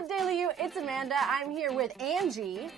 up, Daily You? It's Amanda. I'm here with Angie.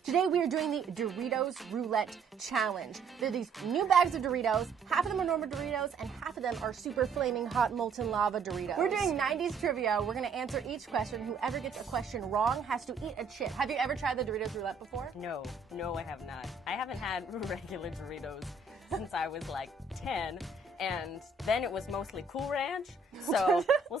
Today we are doing the Doritos Roulette Challenge. They're these new bags of Doritos. Half of them are normal Doritos, and half of them are super flaming hot molten lava Doritos. We're doing 90s trivia. We're going to answer each question. Whoever gets a question wrong has to eat a chip. Have you ever tried the Doritos Roulette before? No, no, I have not. I haven't had regular Doritos since I was like 10, and then it was mostly Cool Ranch. So we'll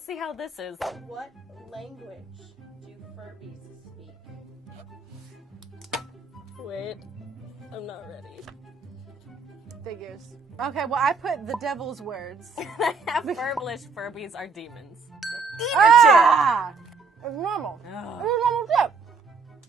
see how this is. What language do Furbies speak? Wait, I'm not ready. Figures. Okay, well, I put the devil's words. I have Furblish Furbies are demons. Eat ah! It's normal. Ugh. It's a normal chip.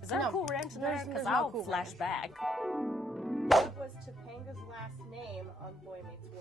Is there No, a Cool Ranch in there? Because no I'll Cool flash Ranch. back. What was Topanga's last name on Boy Meets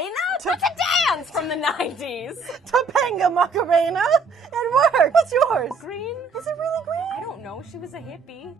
Macarena? That's a dance from the 90s. Topanga Macarena. It worked. What's yours? Green? Is it really green? I don't know. She was a hippie.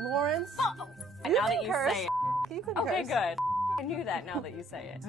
Lawrence. Oh, oh. And You now can that you curse. say it. You can Okay, curse. good. I knew that now that you say it.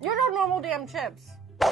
You're no normal damn chips.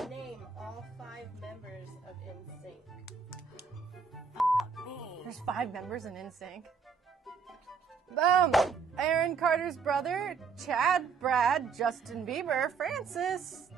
Name all five members of NSYNC. Me there's five members in NSYNC. Boom. Aaron Carter's brother, Chad, Brad, Justin Bieber, Francis.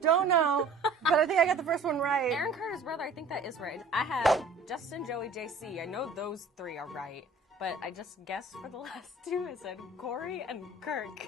Don't know, but I think I got the first one right. Aaron Carter's brother, I think that is right. I have Justin, Joey, JC. I know those three are right, but I just guessed for the last two. I said Corey and Kirk.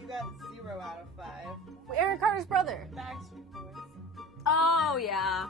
You got zero out of five. Aaron Carter's brother. Backstreet Boys. Oh, yeah.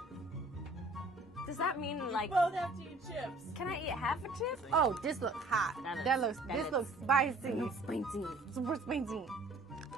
Does that mean, like, Both have to eat chips. can I eat half a chip? Oh, this looks hot. That That, is- looks. that this is- looks spicy. Spicy. Super spicy.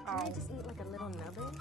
Can I just eat like a little nubbin?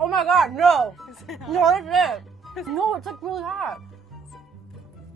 Oh my God, no! No, that's it. No, it's like really hot.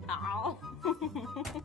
Ow. Oh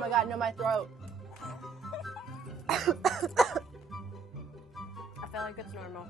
my God, no, my throat. I feel like it's normal.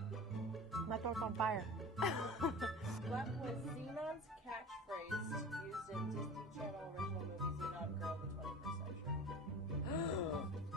My throat's on fire. What was Zenon's catchphrase used in Disney Channel original movie Zenon Girl of the 21st Century?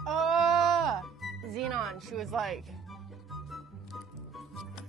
Uh, Zenon, she was like,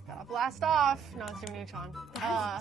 gotta blast off. No, it's Jimmy Neutron. Uh,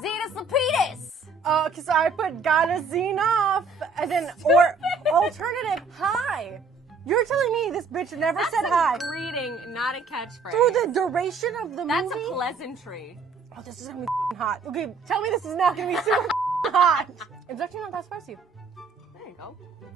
Zetus Lapetus! oh, cause I put gotta Xen off, and then, or alternative, hi. You're telling me this bitch never That's said a hi greeting, not a catchphrase. through the duration of the That's movie? That's a pleasantry. Oh, this is gonna be hot. Okay, tell me this is not gonna be super hot. It's actually not that spicy. There you go.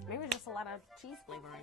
Maybe just a lot of cheese flavoring.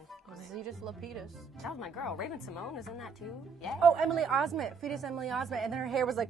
Zetus Lapetus. That was my girl. Raven-Symoné is in that too. Yeah. Oh, Emily Osment, fetus Emily Osment, and then her hair was like,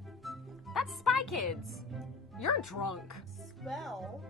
That's Spy Kids. You're drunk. Spell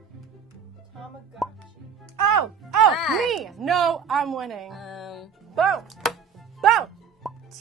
Tamagotchi. oh, oh, Ah. me. No, I'm winning. Um, Boom. Boom.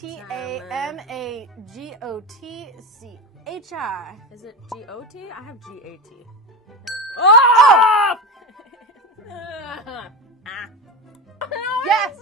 T A M A G O T C H I. is it G O T? I have G A T. Oh! Ah. Yes.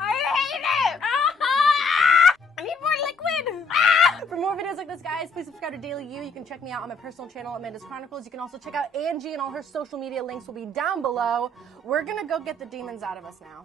I hate it. I need more liquid. For more videos like this, guys, please subscribe to Daily U. You can check me out on my personal channel, Amanda's Chronicles. You can also check out Angie, and all her social media links will be down below. We're gonna go get the demons out of us now.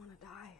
Want to die.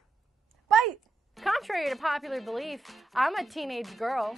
But contrary to popular belief, I'm a teenage girl.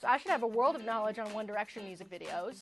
So I should have a world of knowledge on One Direction music videos.